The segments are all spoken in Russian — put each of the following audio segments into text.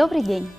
Добрый день!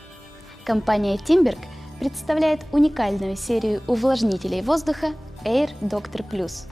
Компания Timberg представляет уникальную серию увлажнителей воздуха Air Doctor Plus.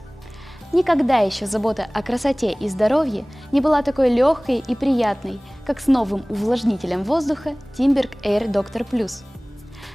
Никогда еще забота о красоте и здоровье не была такой легкой и приятной, как с новым увлажнителем воздуха Timberg Air Doctor Plus,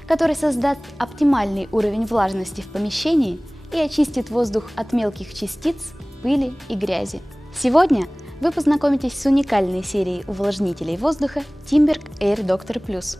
который создаст оптимальный уровень влажности в помещении и очистит воздух от мелких частиц, пыли и грязи. Сегодня вы познакомитесь с уникальной серией увлажнителей воздуха Timberg Air Doctor Plus,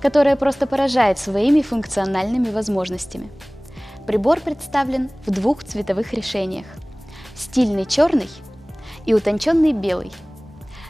которая просто поражает своими функциональными возможностями. Прибор представлен в двух цветовых решениях – стильный черный и утонченный белый.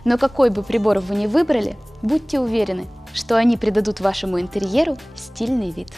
Но какой бы прибор вы ни выбрали, будьте уверены, что они придадут вашему интерьеру стильный вид.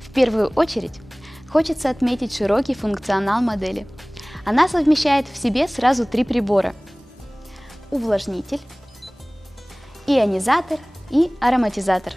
В первую очередь хочется отметить широкий функционал модели. Она совмещает в себе сразу три прибора. Увлажнитель, ионизатор и ароматизатор.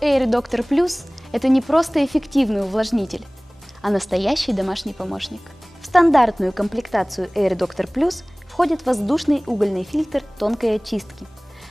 Air Doctor Plus – это не просто эффективный увлажнитель, а настоящий домашний помощник. В стандартную комплектацию Air Doctor Plus входит воздушный угольный фильтр тонкой очистки,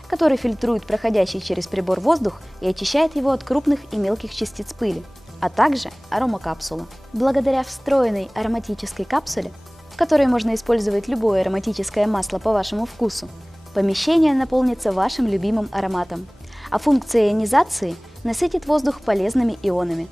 который фильтрует проходящий через прибор воздух и очищает его от крупных и мелких частиц пыли а также аромакапсула. Благодаря встроенной ароматической капсуле, в которой можно использовать любое ароматическое масло по вашему вкусу, помещение наполнится вашим любимым ароматом, а функция ионизации насытит воздух полезными ионами.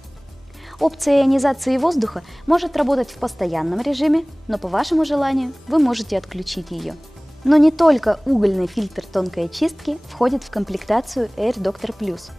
Опция ионизации воздуха может работать в постоянном режиме, но по вашему желанию вы можете отключить ее. Но не только угольный фильтр тонкой очистки входит в комплектацию Air Doctor Plus.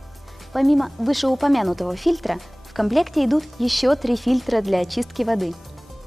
Помимо вышеупомянутого фильтра, в комплекте идут еще три фильтра для очистки воды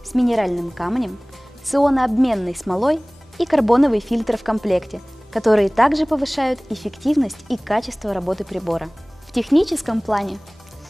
с минеральным камнем, с ионообменной смолой и карбоновый фильтр в комплекте, которые также повышают эффективность и качество работы прибора. В техническом плане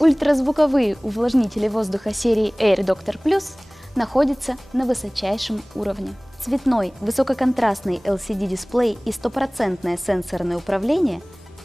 ультразвуковые увлажнители воздуха серии Air Doctor Plus находятся на высочайшем уровне. Цветной высококонтрастный LCD-дисплей и стопроцентное сенсорное управление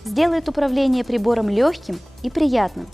сделает управление прибором легким и приятным,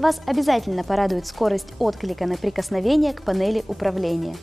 вас обязательно порадует скорость отклика на прикосновение к панели управления.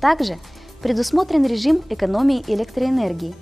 Также предусмотрен режим экономии электроэнергии.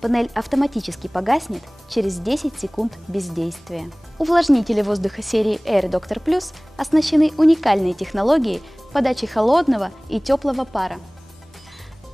Панель автоматически погаснет через 10 секунд бездействия. Увлажнители воздуха серии Air Doctor Plus оснащены уникальной технологией подачи холодного и теплого пара.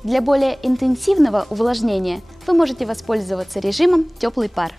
Для более интенсивного увлажнения вы можете воспользоваться режимом теплый пар.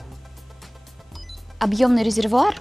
Объемный резервуар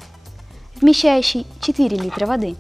вмещающий 4 литра воды,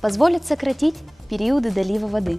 позволит сократить периоды долива воды.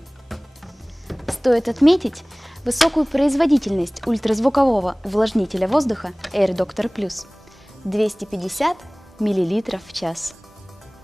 Стоит отметить высокую производительность ультразвукового увлажнителя воздуха Air Doctor Plus – 250 мл в час.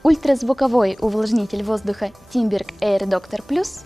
Ультразвуковой увлажнитель воздуха Timberg Air Doctor Plus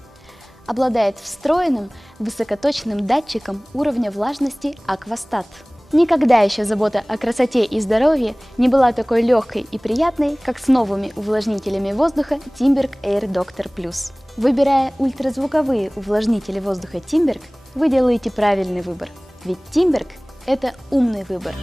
обладает встроенным высокоточным датчиком уровня влажности Aquastat – Никогда еще забота о красоте и здоровье не была такой легкой и приятной, как с новыми увлажнителями воздуха Timberg Air Doctor Plus. Выбирая ультразвуковые увлажнители воздуха Timberg, вы делаете правильный выбор, ведь Timberg – это умный выбор.